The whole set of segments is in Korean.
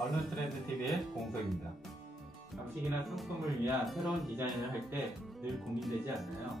얼른 트렌드 TV의 공석입니다. 장식이나 상품을 위한 새로운 디자인을 할 때 늘 고민되지 않나요?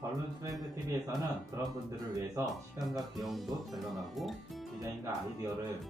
얼른 트렌드 TV에서는 그런 분들을 위해서 시간과 비용도 절감하고 디자인과 아이디어를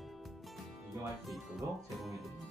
이용할 수 있도록 제공해 드립니다.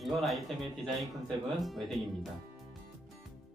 이번 아이템의 디자인 컨셉은 웨딩입니다.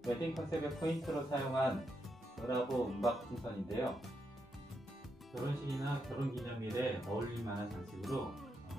웨딩 컨셉의 포인트로 사용한 브라보 은박 풍선인데요. 결혼식이나 결혼기념일에 어울릴 만한 장식으로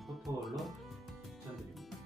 포토월로 추천드립니다.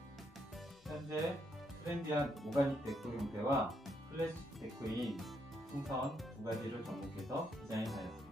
현재 trendy한 organic deco 형태와 클래식 deco인 풍선 두 가지를 접목해서 디자인하였습니다.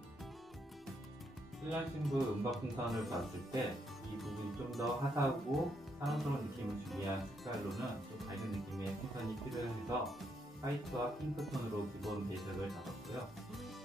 신랑 신부 은박 풍선을 봤을 때 이 부분이 좀 더 화사하고 사랑스러운 느낌을 주기 위한 색깔로는 좀 밝은 느낌의 풍선이 필요해서 화이트와 핑크톤으로 기본 배색을 잡았고요.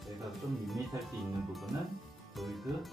그래서 좀 밋밋할 수 있는 부분은 골드,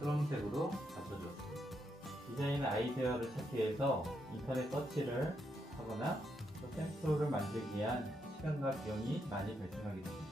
크롬색으로 맞춰주었습니다. 디자인 아이디어를 찾기 위해서 인터넷 서치를 하거나 또 샘플을 만들기 위한 시간과 비용이 많이 발생하게 됩니다.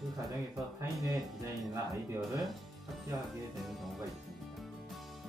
그 과정에서 타인의 디자인이나 아이디어를 섭취하게 되는 경우가 있습니다.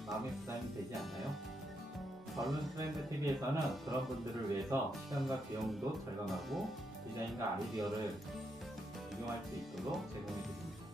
마음의 부담이 되지 않나요? 얼른 트렌드 TV에서는 그런 분들을 위해서 시간과 비용도 절감하고 디자인과 아이디어를 이용할 수 있도록 제공해 드립니다.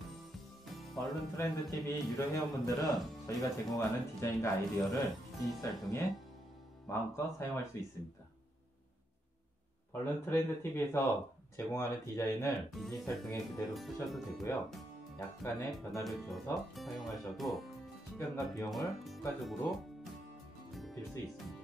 얼른 트렌드 TV 유료 회원분들은 저희가 제공하는 디자인과 아이디어를 비즈니스 활동에 마음껏 사용할 수 있습니다. 얼른 트렌드 TV에서 제공하는 디자인을 비즈니스 활동에 그대로 쓰셔도 되고요. 약간의 변화를 주어서 사용하셔도 시간과 비용을 추가적으로 높일 수 있습니다.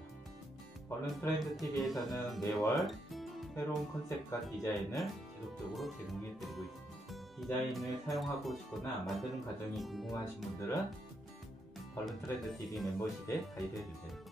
얼른 트렌드 TV에서는 매월 새로운 컨셉과 디자인을 지속적으로 제공해. 디자인을 사용하고 싶거나 만드는 과정이 궁금하신 분들은 트렌드 TV 멤버십에 가입해 주세요.